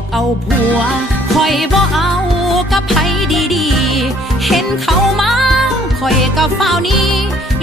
อกเอาผัวคอยบ่เอากับไผดีๆ เห็นเขามาคอยก็เฝ้านี้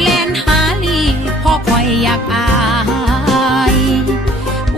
แล่นหาลีเพอคอยอยากอาย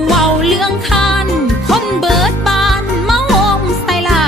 เว้าเรื่องคานคนเบิดบานมาโฮมใส่ลา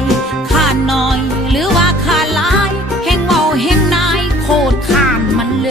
ยขานน้อยหรือว่าขานหลายแห่งเว้าแห่งนายโคตรขานมันเล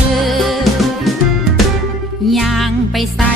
ยย่างไปใส่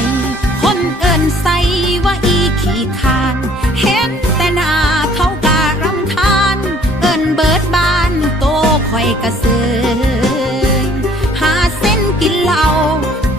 คนเอินใส่ว่าอีขี้คา อยกระเซยหาเส้นกินเหล้า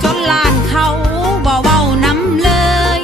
จนลานเขาบ่เว้าน้ำเลย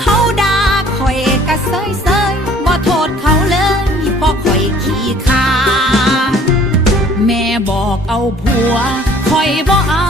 เขาด่าคอยกระเซยเซยบ่โทษเขาเลยเพราะคอยขี้คาแม่บอกเอาผัวคอยบ่เอา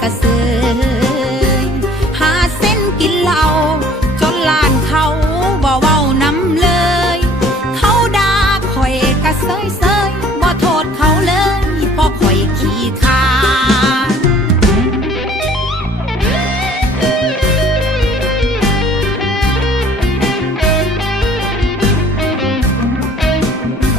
ค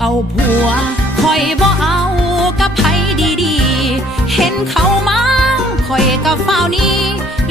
เอาผัวคอยบ่เอากับไผดีๆ เห็นเขามาคอยก็เฝ้านี้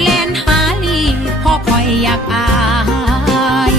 แล่นหาลีเพอคอยอยากอาย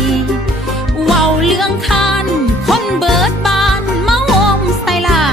เว้าเรื่องคานคนเบิดบานมาโฮมใส่ลา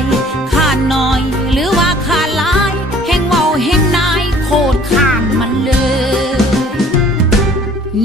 ยขานน้อยหรือว่าขานลายแห่งเว้าแห่งนายโคตรขานมันเลย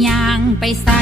ย่างไปใส่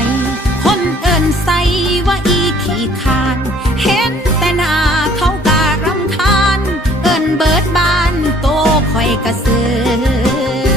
คนเอินใส่ว่าอีขี้คาน เห็นแต่หน้าเขาการำคาญ เอินเบิดบานโตคอยกระเซ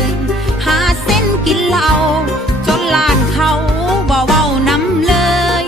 ยหาเส้นกินเหล้าจนลานเขาบ่เว้าน้ำเลย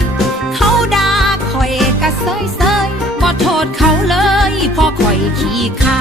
เขาด่าคอยกระเซยเซยบ่โทษเขาเลยเพอคอยขี้คร้า